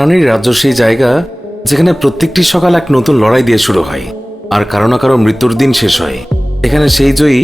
প্রাণীর রাজ্য সেই জায়গা যেখানে প্রত্যেকটি সকাল এক নতুন লড়াই দিয়ে শুরু হয়, আর কারও না কারও মৃত্যুর দিন শেষ হয়। এখানে সেই জয়ী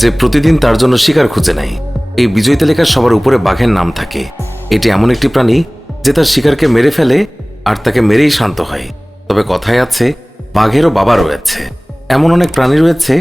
যে প্রতিদিন তার জন্য শিকার খুঁজে নেয়। এই বিজয়ী তালিকার সবার উপরে বাঘের নাম থাকে। এটি এমন একটি প্রাণী যে তার শিকারকে মেরে ফেলে আর তাকে মেরেই শান্ত হয়। তবে কথায় আছে, বাঘেরও বাবা রয়েছে। এমন অনেক প্রাণী রয়েছে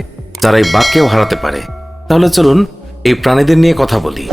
যারা এই বাঘকেও হারাতে পারে। তাহলে চলুন এই প্রাণীদের নিয়ে কথা বলি।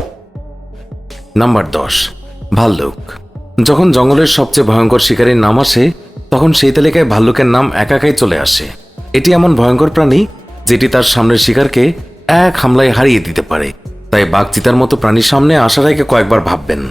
নাম্বার দশ, ভাল্লুক। যখন জঙ্গলের সবচেয়ে ভয়ঙ্কর শিকারীর নাম আসে, তখন সেই তালিকায় ভাল্লুকের নাম একাকাই চলে আসে। এটি এমন ভয়ঙ্কর প্রাণী, যেটি তার সামনের শিকারকে এক হামলায় হারিয়ে দিতে পারে। তাই বাঘ চিতার মতো প্রাণীর সামনে আসার আগে কয়েকবার ভাববেন,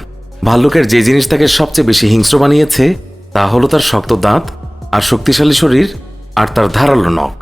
ভাল্লুকের যে জিনিস তাকে সবচেয়ে বেশি হিংস্র বানিয়েছে, তা হলো তার শক্ত দাঁত আর শক্তিশালী শরীর আর তার ধারালো নখ।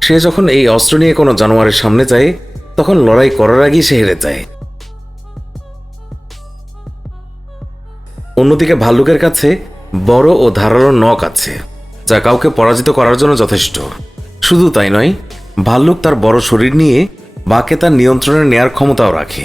সে যখন এই অস্ত্র নিয়ে কোনো জানোয়ারের সামনে যায়, তখন লড়াই করার আগেই সে হেরে যায়। অন্যদিকে ভাল্লুকের কাছে বড় ও ধারালো নখ আছে, যা কাউকে পরাজিত করার জন্য যথেষ্ট। শুধু তাই নয়, ভাল্লুক তার বড় শরীর নিয়ে বাকে তার নিয়ন্ত্রণে নেয়ার ক্ষমতাও রাখে।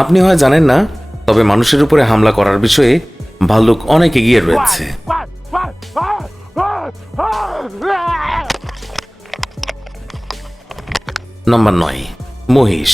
আপনি হয় জানেন না, তবে মানুষের উপরে হামলা করার বিষয়ে ভাল্লুক অনেক এগিয়ে রয়েছে। নাম্বার নয়, মহিষ।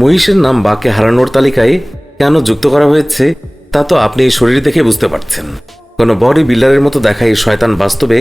মহিষের নাম বাঘকে হারানোর তালিকায় কেন যুক্ত করা হয়েছে তা তো আপনি এই শরীর দেখে বুঝতে পারছেন। কোনো বডি বিল্ডারের মতো দেখা এই শয়তান বাস্তবে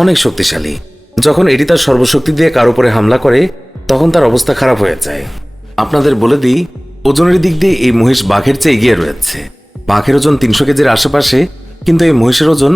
অনেক শক্তিশালী। যখন এটি তার সর্বশক্তি দিয়ে কার উপরে হামলা করে, তখন তার অবস্থা খারাপ হয়ে যায়। আপনাদের বলে দিই, ওজনের দিক দিয়ে এই মহিষ বাঘের চেয়ে এগিয়ে রয়েছে। বাঘের ওজন তিনশো কেজির আশেপাশে, কিন্তু এই মহিষের ওজন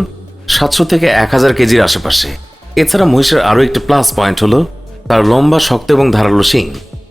সাতশো থেকে এক হাজার কেজির আশেপাশে। এছাড়া মহিষের আরও একটি প্লাস পয়েন্ট হলো তার লম্বা, শক্ত এবং ধারালো শিং,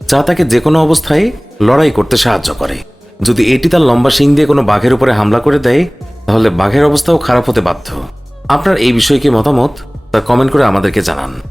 যা তাকে যে কোনো অবস্থায় লড়াই করতে সাহায্য করে। যদি এটি তার লম্বা শিং দিয়ে কোনো বাঘের উপরে হামলা করে দেয়, তাহলে বাঘের অবস্থাও খারাপ হতে বাধ্য। আপনার এই বিষয়ে কি মতামত? তা কমেন্ট করে আমাদেরকে জানান।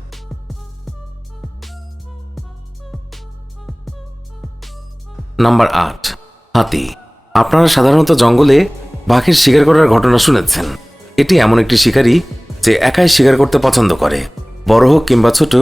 নাম্বার আট, হাতি। আপনারা সাধারণত জঙ্গলে বাঘের শিকার করার ঘটনা শুনেছেন। এটি এমন একটি শিকারী যে একাই শিকার করতে পছন্দ করে। বড় হোক কিংবা ছোট,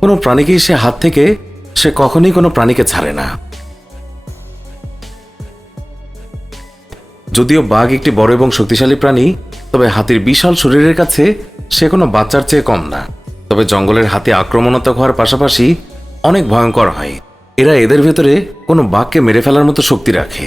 কোনো প্রাণীকেই সে হাত থেকে, সে কখনোই কোনো প্রাণীকে ছাড়ে না। যদিও বাঘ একটি বড় এবং শক্তিশালী প্রাণী, তবে হাতির বিশাল শরীরের কাছে সে কোনো বাচ্চার চেয়ে কম না। তবে জঙ্গলের হাতি আক্রমণাত্মক হওয়ার পাশাপাশি অনেক ভয়ঙ্কর হয়। এরা এদের ভেতরে কোনো বাঘকে মেরে ফেলার মতো শক্তি রাখে।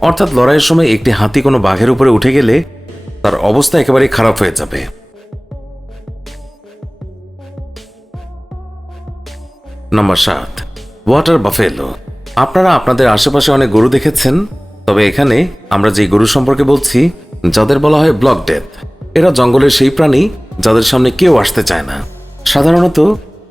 অর্থাৎ লড়াইয়ের সময় একটি হাতি কোনো বাঘের উপরে উঠে গেলে তার অবস্থা একেবারে খারাপ হয়ে যাবে। নম্বর সাত, ওয়াটার বাফেলো। আপনারা আপনাদের আশেপাশে অনেক গরু দেখেছেন? তবে এখানে আমরা যে গরু সম্পর্কে বলছি, যাদের বলা হয় ব্লক ডেথ এরা জঙ্গলের সেই প্রাণী যাদের সামনে কেউ আসতে চায় না। সাধারণত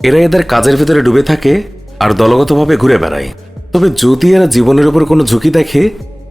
এরা এদের কাজের ভেতরে ডুবে থাকে আর দলগতভাবে ঘুরে বেড়ায়। তবে যদি এরা জীবনের উপর কোনো ঝুঁকি দেখে,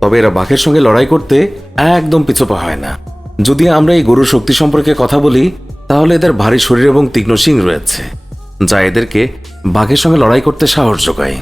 তবে এরা বাঘের সঙ্গে লড়াই করতে একদম পিছপা হয় না। যদি আমরা এই গরুর শক্তি সম্পর্কে কথা বলি, তাহলে এদের ভারী শরীর এবং তীক্ষ্ণ শিং রয়েছে, যা এদেরকে বাঘের সঙ্গে লড়াই করতে সাহস যোগায়।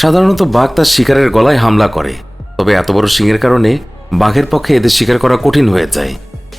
সাধারণত বাঘ তার শিকারের গলায় হামলা করে তবে এত বড় শিংয়ের কারণে বাঘের পক্ষে এদের শিকার করা কঠিন হয়ে যায়।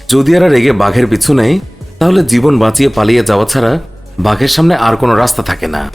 যদি এরা রেগে বাঘের পিছু নেয়, তাহলে জীবন বাঁচিয়ে পালিয়ে যাওয়া ছাড়া বাঘের সামনে আর কোনো রাস্তা থাকে না।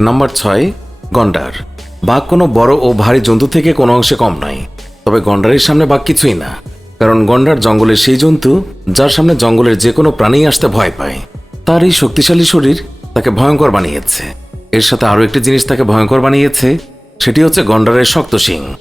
নাম্বার ছয়, গন্ডার। বাঘ কোনো বড় ও ভারী জন্তু থেকে কোনো অংশে কম নয়। তবে গন্ডারের সামনে বাঘ কিছুই না। কারণ গন্ডার জঙ্গলের সেই জন্তু যার সামনে জঙ্গলের যে কোনো প্রাণী আসতে ভয় পায়। তার এই শক্তিশালী শরীর তাকে ভয়ঙ্কর বানিয়েছে। এর সাথে আরও একটি জিনিস তাকে ভয়ঙ্কর বানিয়েছে সেটি হচ্ছে গন্ডারের শক্ত শিং।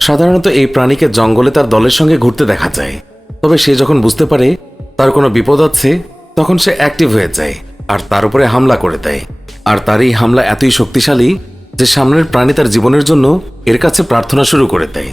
সাধারণত এই প্রাণীকে জঙ্গলে তার দলের সঙ্গে ঘুরতে দেখা যায়। তবে সে যখন বুঝতে পারে তার কোনো বিপদ আছে, তখন সে অ্যাক্টিভ হয়ে যায় আর তার উপরে হামলা করে দেয়। আর তার এই হামলা এতই শক্তিশালী যে সামনের প্রাণী তার জীবনের জন্য এর কাছে প্রার্থনা শুরু করে দেয়।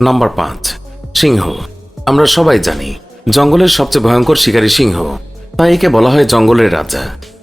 নাম্বার পাঁচ, সিংহ। আমরা সবাই জানি, জঙ্গলের সবচেয়ে ভয়ঙ্কর শিকারী সিংহ। তাই একে বলা হয় জঙ্গলের রাজা।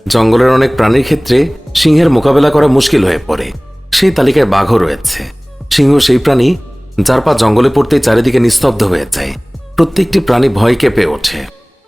জঙ্গলের অনেক প্রাণীর ক্ষেত্রে সিংহের মোকাবেলা করা মুশকিল হয়ে পড়ে। সেই তালিকায় বাঘও রয়েছে। সিংহ সেই প্রাণী যার পা জঙ্গলে পড়তেই চারিদিকে নিস্তব্ধ হয়ে যায়। প্রত্যেকটি প্রাণী ভয় কেঁপে ওঠে।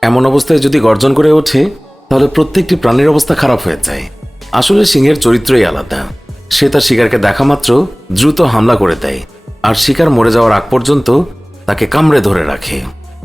এমন অবস্থায় যদি গর্জন করে ওঠে, তাহলে প্রত্যেকটি প্রাণীর অবস্থা খারাপ হয়ে যায়। আসলে সিংহের চরিত্রই আলাদা। সে তার শিকারকে দেখা মাত্র দ্রুত হামলা করে দেয়। আর শিকার মরে যাওয়ার আগ পর্যন্ত তাকে কামড়ে ধরে রাখে।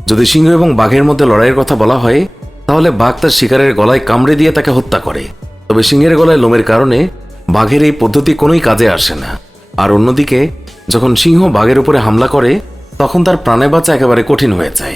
যদি সিংহ এবং বাঘের মধ্যে লড়াইয়ের কথা বলা হয় তাহলে বাঘ তার শিকারের গলায় কামড়ে দিয়ে তাকে হত্যা করে। তবে সিংহের গলায় লোমের কারণে বাঘের এই পদ্ধতি কোনোই কাজে আসে না। আর অন্যদিকে, যখন সিংহ বাঘের উপরে হামলা করে, তখন তার প্রাণে বাঁচা একেবারে কঠিন হয়ে যায়।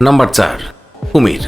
নাম্বার চার, কুমির।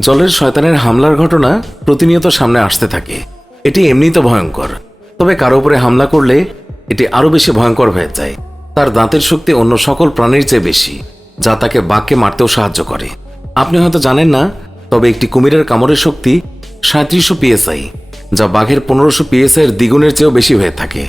জলের শয়তানের হামলার ঘটনা প্রতিনিয়ত সামনে আসতে থাকে। এটি এমনিই তো ভয়ঙ্কর। তবে কারও উপরে হামলা করলে এটি আরও বেশি ভয়ঙ্কর হয়ে যায়। তার দাঁতের শক্তি অন্য সকল প্রাণীর চেয়ে বেশি, যা তাকে বাঘকে মারতেও সাহায্য করে। আপনি হয়তো জানেন না তবে একটি কুমিরের কামড়ের শক্তি সাঁত্রিশশো পিএসআই, যা বাঘের পনেরোশো পিএসআই এর দ্বিগুণের চেয়েও বেশি হয়ে থাকে।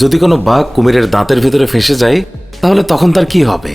যদি কোনো বাঘ কুমিরের দাঁতের ভেতরে ফেসে যায়, তাহলে তখন তার কি হবে?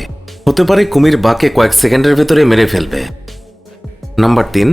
হতে পারে কুমির বাঘকে কয়েক সেকেন্ডের ভেতরে মেরে ফেলবে। নাম্বার তিন,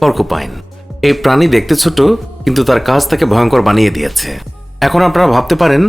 পর্কুপাইন। এই প্রাণী দেখতে ছোট, কিন্তু তার কাজ তাকে ভয়ঙ্কর বানিয়ে দিয়েছে। এখন আপনারা ভাবতে পারেন,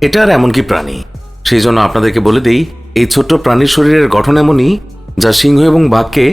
এটা আর এমন কি প্রাণী? সেই জন্য আপনাদেরকে বলে দিই, এই ছোট্ট প্রাণীর শরীরের গঠন এমনই, যা সিংহ এবং বাঘকে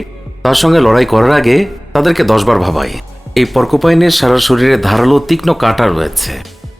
তার সঙ্গে লড়াই করার আগে তাদেরকে দশবার ভাবায় এই পর্কুপাইনের সারা শরীরে ধারালো তীক্ষ্ণ কাঁটা রয়েছে।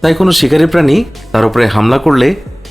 তাই কোনো শিকারী প্রাণী তার উপরে হামলা করলে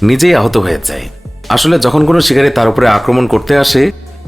নিজেই আহত হয়ে যায়। আসলে যখন কোনো শিকারী তার উপরে আক্রমণ করতে আসে,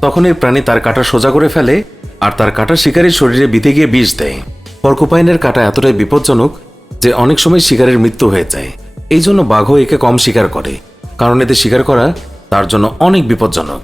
তখন এই প্রাণী তার কাঁটা সোজা করে ফেলে আর তার কাঁটা শিকারীর শরীরে বিধে গিয়ে বিষ দেয়। পর্কুপাইনের কাঁটা এতটাই বিপজ্জনক যে অনেক সময় শিকারের মৃত্যু হয়ে যায়। এই জন্য বাঘও একে কম শিকার করে, কারণ এতে শিকার করা তার জন্য অনেক বিপজ্জনক।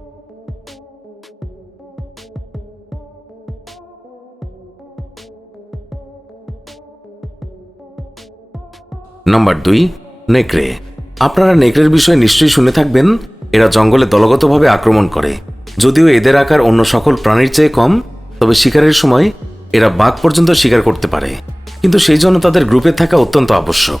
নাম্বার দুই, নেকড়ে। আপনারা নেকড়ের বিষয়ে নিশ্চয়ই শুনে থাকবেন, এরা জঙ্গলে দলগতভাবে আক্রমণ করে। যদিও এদের আকার অন্য সকল প্রাণীর চেয়ে কম, তবে শিকারের সময় এরা বাঘ পর্যন্ত শিকার করতে পারে। কিন্তু সেই জন্য তাদের গ্রুপে থাকা অত্যন্ত আবশ্যক।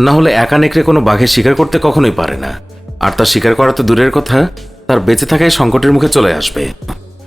না হলে একা নেকড়ে কোনো বাঘের শিকার করতে কখনোই পারে না। আর তার শিকার করা তো দূরের কথা, তার বেঁচে থাকায় সংকটের মুখে চলে আসবে।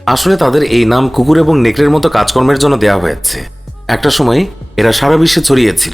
আসলে তাদের এই নাম কুকুর এবং নেকড়ের মতো কাজকর্মের জন্য দেওয়া হয়েছে। একটা সময় এরা সারা বিশ্বে ছড়িয়েছিল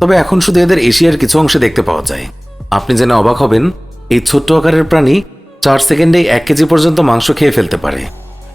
তবে এখন শুধু এদের এশিয়ার কিছু অংশে দেখতে পাওয়া যায়। আপনি জেনে অবাক হবেন, এই ছোট্ট আকারের প্রাণী চার সেকেন্ডেই এক কেজি পর্যন্ত মাংস খেয়ে ফেলতে পারে।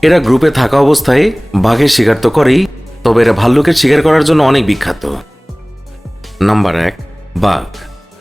এরা গ্রুপে থাকা অবস্থায় বাঘের শিকার তো করেই, তবে এরা ভাল্লুকের শিকার করার জন্য অনেক বিখ্যাত। নাম্বার এক, বাঘ।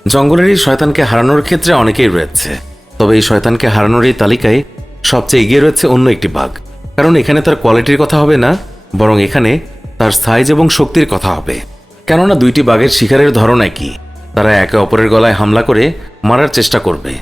জঙ্গলের এই শয়তানকে হারানোর ক্ষেত্রে অনেকেই রয়েছে, তবে এই শয়তানকে হারানোর এই তালিকায় সবচেয়ে এগিয়ে রয়েছে অন্য একটি বাঘ। কারণ এখানে তার কোয়ালিটির কথা হবে না, বরং এখানে তার সাইজ এবং শক্তির কথা হবে। কেননা দুইটি বাঘের শিকারের ধরন একই তারা একে অপরের গলায় হামলা করে মারার চেষ্টা করবে।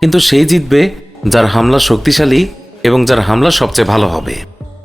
কিন্তু সেই জিতবে যার হামলা শক্তিশালী এবং যার হামলা সবচেয়ে ভালো হবে।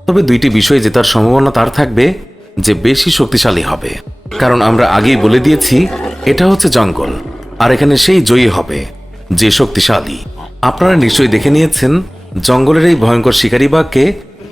তবে দুইটি বিষয় জেতার সম্ভাবনা তার থাকবে যে বেশি শক্তিশালী হবে। কারণ আমরা আগেই বলে দিয়েছি, এটা হচ্ছে জঙ্গল, আর এখানে সেই জয়ী হবে, যে শক্তিশালী। আপনারা নিশ্চয়ই দেখে নিয়েছেন, জঙ্গলের এই ভয়ঙ্কর শিকারী বাঘকে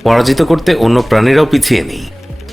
পরাজিত করতে অন্য প্রাণীরাও পিছিয়ে নেই।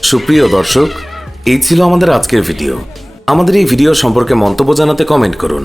সুপ্রিয় দর্শক এই ছিল আমাদের আজকের ভিডিও। আমাদের এই ভিডিও সম্পর্কে মন্তব্য জানাতে কমেন্ট করুন।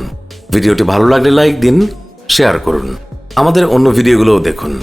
ভিডিওটি ভালো লাগলে লাইক দিন শেয়ার করুন। আমাদের অন্য ভিডিওগুলোও দেখুন।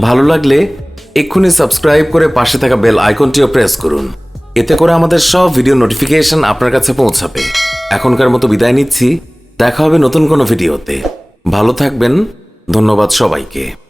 ভালো লাগলে এক্ষুনি সাবস্ক্রাইব করে পাশে থাকা বেল আইকনটিও প্রেস করুন। এতে করে আমাদের সব ভিডিও নোটিফিকেশন আপনার কাছে পৌঁছাবে। এখনকার মতো বিদায় নিচ্ছি। দেখা হবে নতুন কোনো ভিডিওতে। ভালো থাকবেন। ধন্যবাদ সবাইকে।